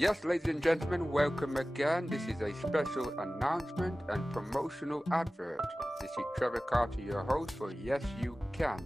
Yes, ladies and gentlemen, welcome again. This is a special announcement and promotional advert. This is Trevor Carter, your host for Yes You Can.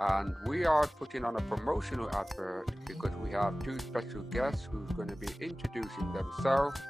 And we are putting on a promotional advert because we have two special guests who's going to be introducing themselves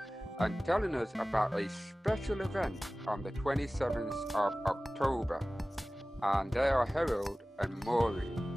and telling us about a special event on the 27th of October. And they are Harold and Maureen.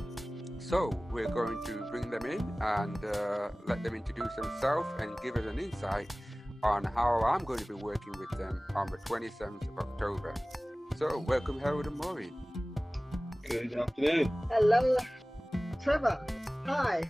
So we're going to bring them in and uh, let them introduce themselves and give us an insight on how I'm going to be working with them on the 27th of October. So welcome Harold and Maureen. Good afternoon. Hello, Trevor. Hi.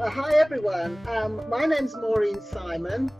Uh, hi, everyone. Um, my name's Maureen Simon.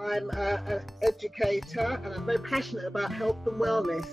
I'm uh, an educator and I'm very passionate about health and wellness.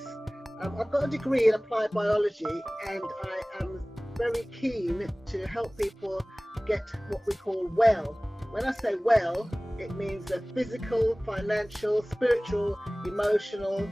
Um, I've got a degree in applied biology and I am very keen to help people get what we call well. When I say well, it means a physical, financial, spiritual, emotional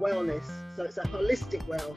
wellness. So it's a holistic well.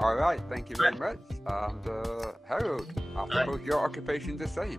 All right, thank you very much. And uh, Harold, I suppose your occupation is the same.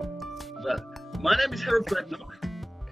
But my name is Harold Bradnock.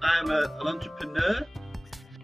I'm a, an entrepreneur,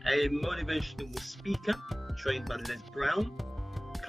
a motivational speaker trained by Les Brown,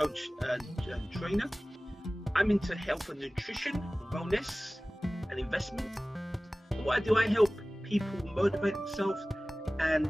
coach and, and trainer. I'm into health and nutrition, wellness, and investment. And what I do, I help people motivate themselves and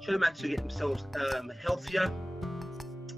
show them how to get themselves um, healthier.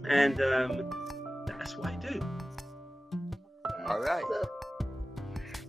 And um, that's what I do. All right. So,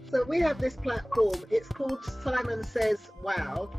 so we have this platform. It's called Simon Says Wow.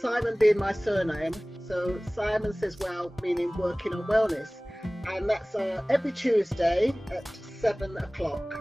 Simon being my surname. So Simon Says Wow, meaning working on wellness. And that's uh, every Tuesday at seven o'clock.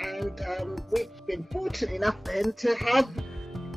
And um, we've been fortunate enough then to have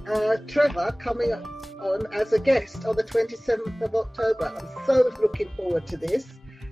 uh, Trevor coming on as a guest on the 27th of October. I'm so looking forward to this.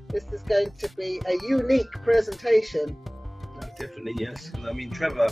This is going to be a unique presentation. Definitely, yes. I mean, Trevor,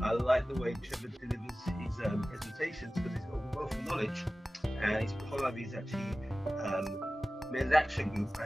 I like the way Trevor delivers his um, presentations because he's got a wealth of knowledge and he's part of his actually um, men's action group.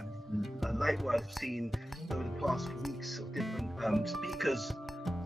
And likewise, I've seen over the past few weeks of different um, speakers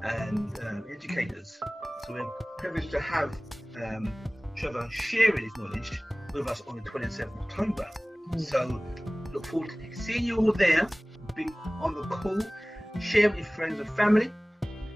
and um, educators. So we're privileged to have um, Trevor sharing his knowledge with us on the 27th of October. Mm. So look forward to seeing you all there, be on the call, share with your friends and family,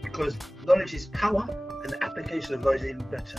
because knowledge is power and the application of knowledge is even better.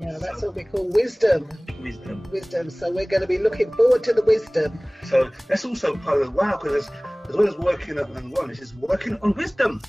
Yeah, that's what we call wisdom. Wisdom. Wisdom. So we're going to be looking forward to the wisdom. So that's also part of the wow, because as well as working on wellness, is working on wisdom.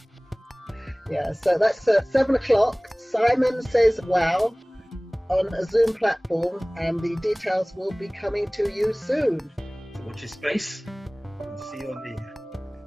Yeah, so that's uh, seven o'clock. Simon says wow on a Zoom platform, and the details will be coming to you soon. So watch your space. see you on the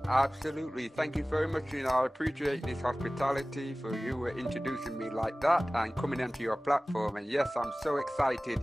Absolutely. Thank you very much. You know, I appreciate this hospitality for you introducing me like that and coming onto your platform. And yes, I'm so excited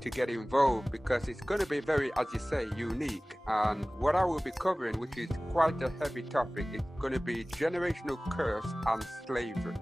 to get involved because it's going to be very, as you say, unique. And what I will be covering, which is quite a heavy topic, is going to be generational curse and slavery.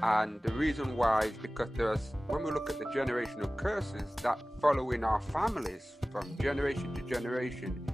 And the reason why is because there's, when we look at the generational curses that follow in our families from generation to generation,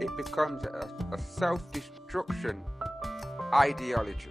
it becomes a, a self destruction ideology.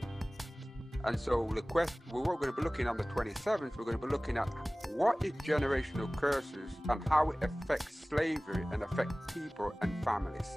And so the question we're going to be looking on the 27th, we're going to be looking at what is generational curses and how it affects slavery and affect people and families.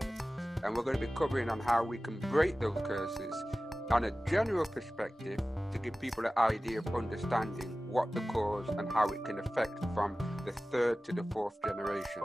And we're going to be covering on how we can break those curses on a general perspective to give people an idea of understanding what the cause and how it can affect from the third to the fourth generation.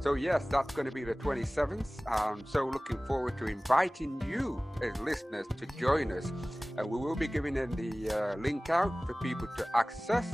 So, yes, that's going to be the 27th. Um, so, looking forward to inviting you as listeners to join us. And we will be giving the uh, link out for people to access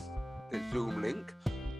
the Zoom link.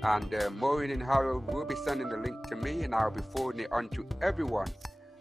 And uh, Maureen and Harold will be sending the link to me, and I'll be forwarding it on to everyone.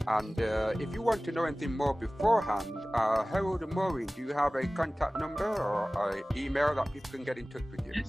And uh, if you want to know anything more beforehand, uh, Harold and Maureen, do you have a contact number or an email that people can get in touch with you?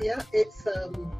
Yeah, it's um,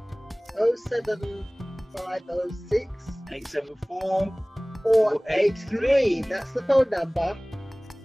07506 874 483. That's the phone number.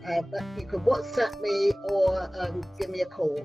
Uh, you can WhatsApp me or um, give me a call.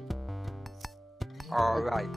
All right.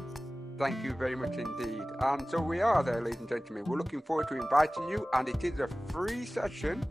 Thank you very much indeed. And so we are there, ladies and gentlemen. We're looking forward to inviting you, and it is a free session,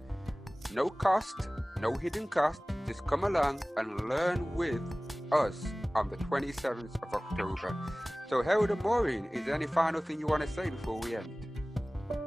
no cost, no hidden cost. Just come along and learn with us on the 27th of October. So, Harold and Maureen, is there any final thing you want to say before we end?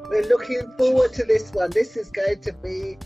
We're looking forward to this one. This is going to be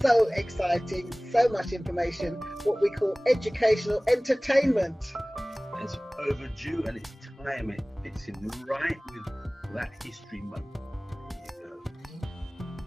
so exciting, so much information, what we call educational entertainment. It's overdue and it's time. It fits in right with Black History Month.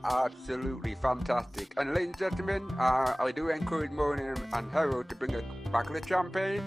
Absolutely fantastic. And ladies and gentlemen, uh, I do encourage Maureen and Harold to bring a bottle of champagne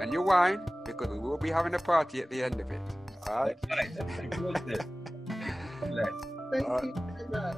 and your wine because we will be having a party at the end of it. All right. Thank you very much.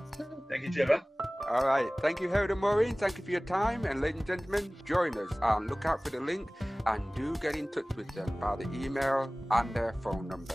Thank you, Trevor. All right. Thank you, Harold and Maureen. Thank you for your time. And ladies and gentlemen, join us and look out for the link and do get in touch with them by the email and their phone number.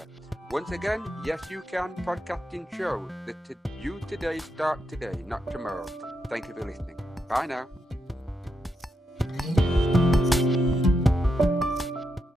Once again, yes, you can podcasting show. The t- you today start today, not tomorrow. Thank you for listening. Bye now.